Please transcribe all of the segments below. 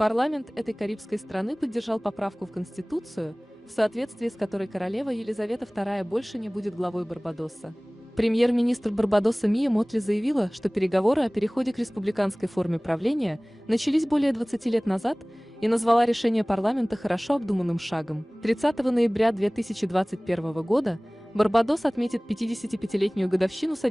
Парламент этой карибской страны поддержал поправку в Конституцию, в соответствии с которой королева Елизавета II больше не будет главой Барбадоса. Премьер-министр Барбадоса Мия Мотли заявила, что переговоры о переходе к республиканской форме правления начались более 20 лет назад и назвала решение парламента хорошо обдуманным шагом. 30 ноября 2021 года Барбадос отметит 55-летнюю годовщину со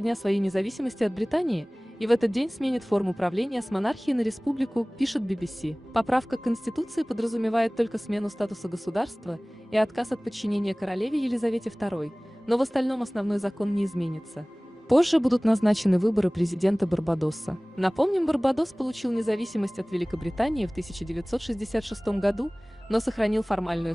дня своей независимости от Британии и в этот день сменит форму правления с монархии на республику, пишет BBC. Поправка к Конституции подразумевает только смену статуса государства и отказ от подчинения королеве Елизавете II, но в остальном основной закон не изменится. Позже будут назначены выборы президента Барбадоса. Напомним, Барбадос получил независимость от Великобритании в 1966 году, но сохранил формальную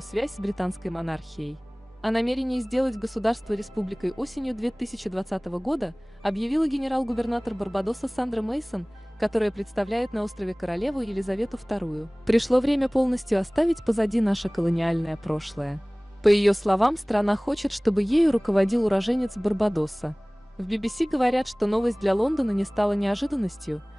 связь с британской монархией. О намерении сделать государство республикой осенью 2020 года объявила генерал-губернатор Барбадоса Сандра Мейсон, которая представляет на острове королеву Елизавету II. Пришло время полностью оставить позади наше колониальное прошлое. По ее словам, страна хочет, чтобы ею руководил уроженец Барбадоса. В BBC говорят, что новость для Лондона не стала неожиданностью –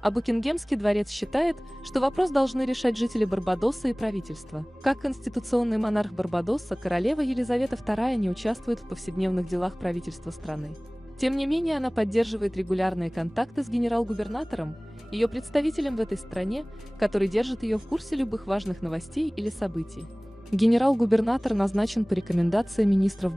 а Букингемский дворец считает, что вопрос должны решать жители Барбадоса и правительство. Как конституционный монарх Барбадоса, королева Елизавета II не участвует в повседневных делах правительства страны. Тем не менее, она поддерживает регулярные контакты с генерал-губернатором, ее представителем в этой стране, который держит ее в курсе любых важных новостей или событий. Генерал-губернатор назначен по рекомендации министров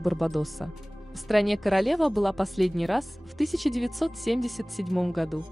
Барбадоса. В стране королева была последний раз в 1977 году.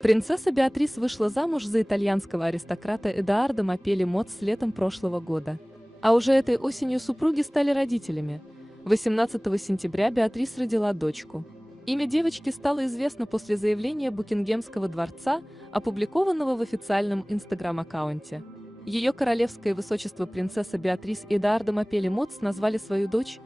Принцесса Беатрис вышла замуж за итальянского аристократа Эдуардо Мапели Моц летом прошлого года. А уже этой осенью супруги стали родителями. 18 сентября Беатрис родила дочку. Имя девочки стало известно после заявления Букингемского дворца, опубликованного в официальном инстаграм-аккаунте. Ее королевское высочество принцесса Беатрис и Эдуардо Мапели Моц назвали свою дочь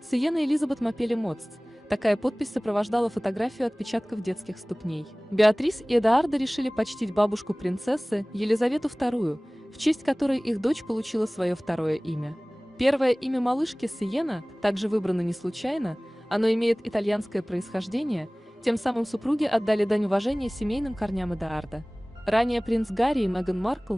Сиена Элизабет Мапели Моц – Такая подпись сопровождала фотографию отпечатков детских ступней. Беатрис и Эдуарда решили почтить бабушку принцессы, Елизавету II, в честь которой их дочь получила свое второе имя. Первое имя малышки Сиена также выбрано не случайно, оно имеет итальянское происхождение, тем самым супруги отдали дань уважения семейным корням Эдуарда. Ранее принц Гарри и Меган Маркл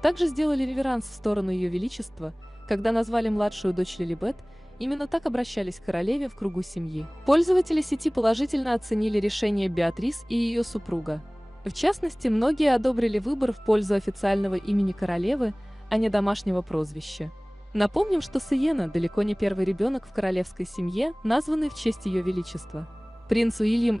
также сделали реверанс в сторону Ее Величества, когда назвали младшую дочь Лилибет – Именно так обращались к королеве в кругу семьи. Пользователи сети положительно оценили решение Беатрис и ее супруга. В частности, многие одобрили выбор в пользу официального имени королевы, а не домашнего прозвища. Напомним, что Сиена далеко не первый ребенок в королевской семье, названный в честь ее величества. Принц Уильям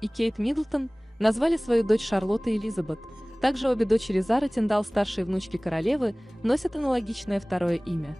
и Кейт Миддлтон назвали свою дочь Шарлотта Элизабет. Также обе дочери Зара Тиндал, старшей внучки королевы, носят аналогичное второе имя.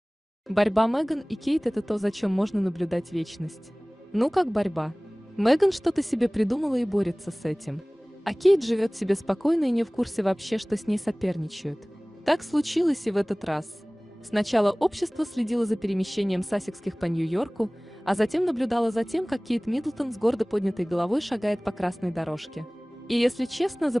Борьба Меган и Кейт – это то, за чем можно наблюдать вечность. Ну как борьба? Меган что-то себе придумала и борется с этим. А Кейт живет себе спокойно и не в курсе вообще, что с ней соперничают. Так случилось и в этот раз. Сначала общество следило за перемещением сасекских по Нью-Йорку, а затем наблюдало за тем, как Кейт Миддлтон с гордо поднятой головой шагает по красной дорожке. И если честно, за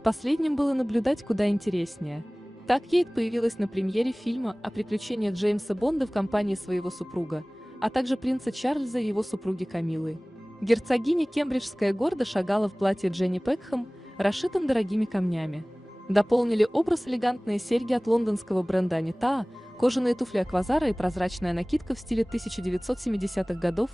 последним было наблюдать куда интереснее – так Кейт появилась на премьере фильма о приключениях Джеймса Бонда в компании своего супруга, а также принца Чарльза и его супруги Камилы. Герцогиня Кембриджская гордо шагала в платье Дженни Пекхэм, расшитом дорогими камнями. Дополнили образ элегантные серьги от лондонского бренда Анита, кожаные туфли Аквазара и прозрачная накидка в стиле 1970-х годов,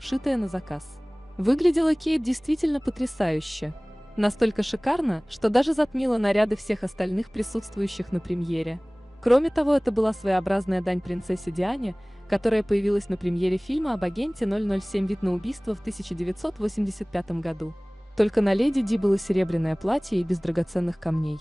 шитая на заказ. Выглядела Кейт действительно потрясающе – Настолько шикарно, что даже затмило наряды всех остальных присутствующих на премьере. Кроме того, это была своеобразная дань принцессе Диане, которая появилась на премьере фильма об агенте 007 «Вид на убийство» в 1985 году. Только на леди Ди было серебряное платье и без драгоценных камней.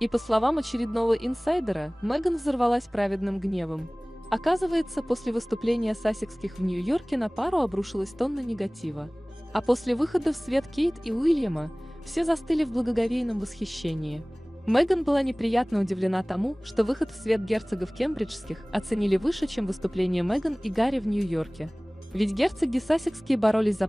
И по словам очередного инсайдера, Меган взорвалась праведным гневом. Оказывается, после выступления сасекских в Нью-Йорке на пару обрушилась тонна негатива. А после выхода в свет Кейт и Уильяма все застыли в благоговейном восхищении. Меган была неприятно удивлена тому, что выход в свет герцогов кембриджских оценили выше, чем выступление Меган и Гарри в Нью-Йорке. Ведь герцоги Сассекские боролись за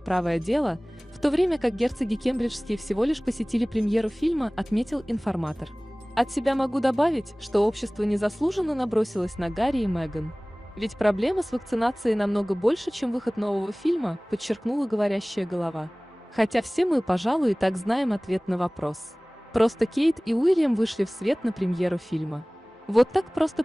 правое дело, в то время как герцоги кембриджские всего лишь посетили премьеру фильма, отметил информатор. От себя могу добавить, что общество незаслуженно набросилось на Гарри и Меган. Ведь проблема с вакцинацией намного больше, чем выход нового фильма, подчеркнула говорящая голова. Хотя все мы, пожалуй, и так знаем ответ на вопрос. Просто Кейт и Уильям вышли в свет на премьеру фильма. Вот так просто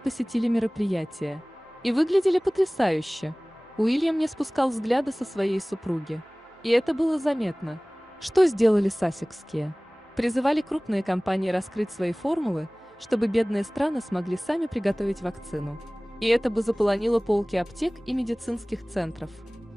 посетили мероприятие. И выглядели потрясающе. Уильям не спускал взгляда со своей супруги. И это было заметно. Что сделали сасекские? Призывали крупные компании раскрыть свои формулы, чтобы бедные страны смогли сами приготовить вакцину. И это бы заполонило полки аптек и медицинских центров.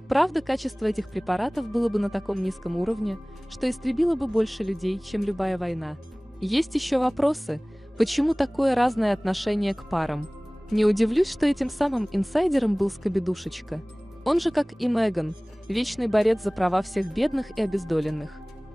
Правда, качество этих препаратов было бы на таком низком уровне, что истребило бы больше людей, чем любая война. Есть еще вопросы, почему такое разное отношение к парам. Не удивлюсь, что этим самым инсайдером был Скобидушечка. Он же, как и Меган, вечный борец за права всех бедных и обездоленных.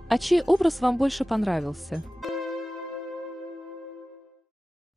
А чей образ вам больше понравился?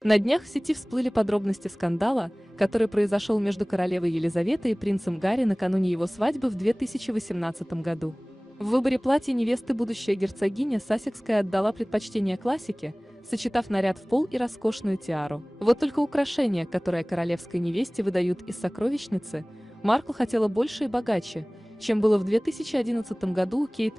На днях в сети всплыли подробности скандала, который произошел между королевой Елизаветой и принцем Гарри накануне его свадьбы в 2018 году. В выборе платья невесты будущая герцогиня Сасекская отдала предпочтение классике, сочетав наряд в пол и роскошную тиару. Вот только украшения, которые королевской невесте выдают из сокровищницы, Маркл хотела больше и богаче, чем было в 2011 году у Кейт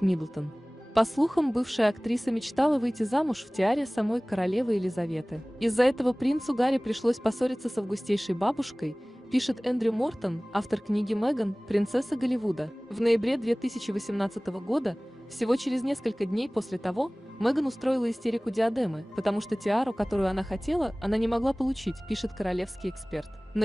Миддлтон. По слухам, бывшая актриса мечтала выйти замуж в тиаре самой королевы Елизаветы. Из-за этого принцу Гарри пришлось поссориться с августейшей бабушкой, пишет Эндрю Мортон, автор книги «Меган. Принцесса Голливуда». В ноябре 2018 года, всего через несколько дней после того, Меган устроила истерику диадемы, потому что тиару, которую она хотела, она не могла получить, пишет королевский эксперт. Но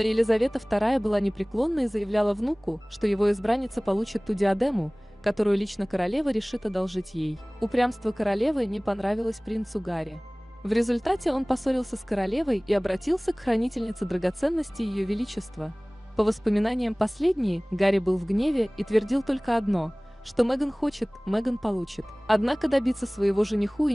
Елизавета II была непреклонна и заявляла внуку, что его избранница получит ту диадему, которую лично королева решит одолжить ей. Упрямство королевы не понравилось принцу Гарри. В результате он поссорился с королевой и обратился к хранительнице драгоценностей Ее Величества. По воспоминаниям последней, Гарри был в гневе и твердил только одно, что Меган хочет, Меган получит. Однако добиться своего жениху и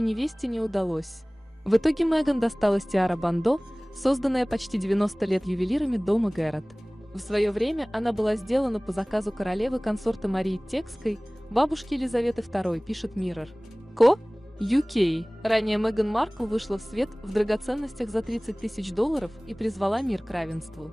невесте не удалось. В итоге Меган досталась тиара Бандо, созданная почти 90 лет ювелирами дома Гэррот. В свое время она была сделана по заказу королевы консорта Марии Текской, бабушки Елизаветы II, пишет Mirror. Ко? UK. Ранее Меган Маркл вышла в свет в драгоценностях за 30 тысяч долларов и призвала мир к равенству.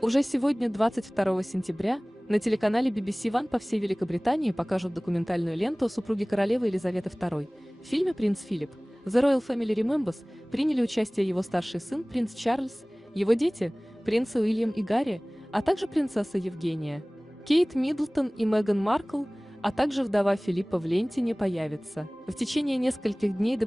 Уже сегодня, 22 сентября, на телеканале BBC One по всей Великобритании покажут документальную ленту о супруге королевы Елизаветы II. В фильме «Принц Филипп» The Royal Family Remembers приняли участие его старший сын, принц Чарльз, его дети – принцы Уильям и Гарри, а также принцесса Евгения. Кейт Миддлтон и Меган Маркл, а также вдова Филиппа в ленте не появятся. В течение нескольких дней до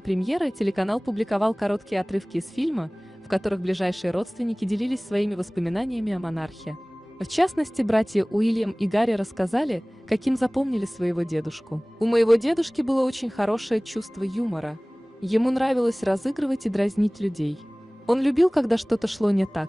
премьеры телеканал публиковал короткие отрывки из фильма, в которых ближайшие родственники делились своими воспоминаниями о монархе. В частности, братья Уильям и Гарри рассказали, каким запомнили своего дедушку. У моего дедушки было очень хорошее чувство юмора. Ему нравилось разыгрывать и дразнить людей. Он любил, когда что-то шло не так.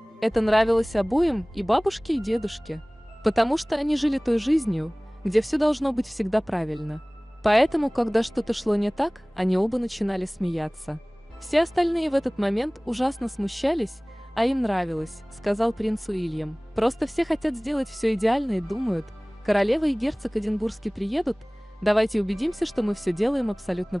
Это нравилось обоим, и бабушке, и дедушке. Потому что они жили той жизнью, где все должно быть всегда правильно. Поэтому, когда что-то шло не так, они оба начинали смеяться. Все остальные в этот момент ужасно смущались, а им нравилось, сказал принц Уильям. Просто все хотят сделать все идеально и думают, королева и герцог Эдинбургский приедут, давайте убедимся, что мы все делаем абсолютно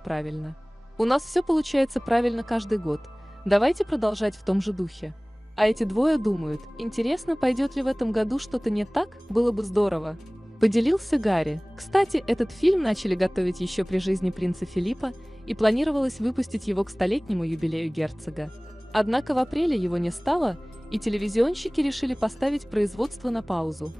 правильно. У нас все получается правильно каждый год – Давайте продолжать в том же духе. А эти двое думают, интересно, пойдет ли в этом году что-то не так, было бы здорово. Поделился Гарри. Кстати, этот фильм начали готовить еще при жизни принца Филиппа, и планировалось выпустить его к столетнему юбилею герцога. Однако в апреле его не стало, и телевизионщики решили поставить производство на паузу.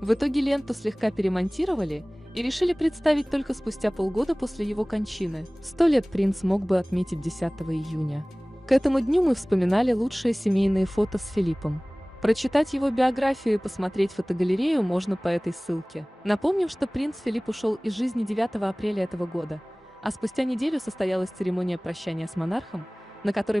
В итоге ленту слегка перемонтировали и решили представить только спустя полгода после его кончины. Сто лет принц мог бы отметить 10 июня. К этому дню мы вспоминали лучшие семейные фото с Филиппом. Прочитать его биографию и посмотреть фотогалерею можно по этой ссылке. Напомним, что принц Филипп ушел из жизни 9 апреля этого года, а спустя неделю состоялась церемония прощания с монархом, на которой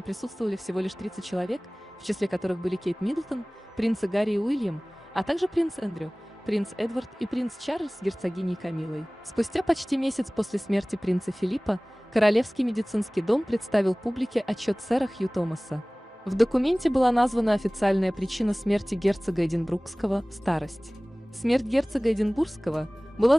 присутствовали всего лишь 30 человек, в числе которых были Кейт Миддлтон, принцы Гарри и Уильям, а также принц Эндрю, принц Эдвард и принц Чарльз с герцогиней Камилой. Спустя почти месяц после смерти принца Филиппа, Королевский медицинский дом представил публике отчет сэра Хью Томаса. В документе была названа официальная причина смерти герцога Эдинбургского – старость. Смерть герцога Эдинбургского была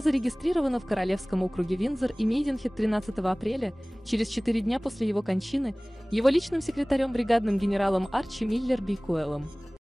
зарегистрирована в Королевском округе Винзор и Мейденхед 13 апреля, через четыре дня после его кончины, его личным секретарем бригадным генералом Арчи Миллер Бикуэлом.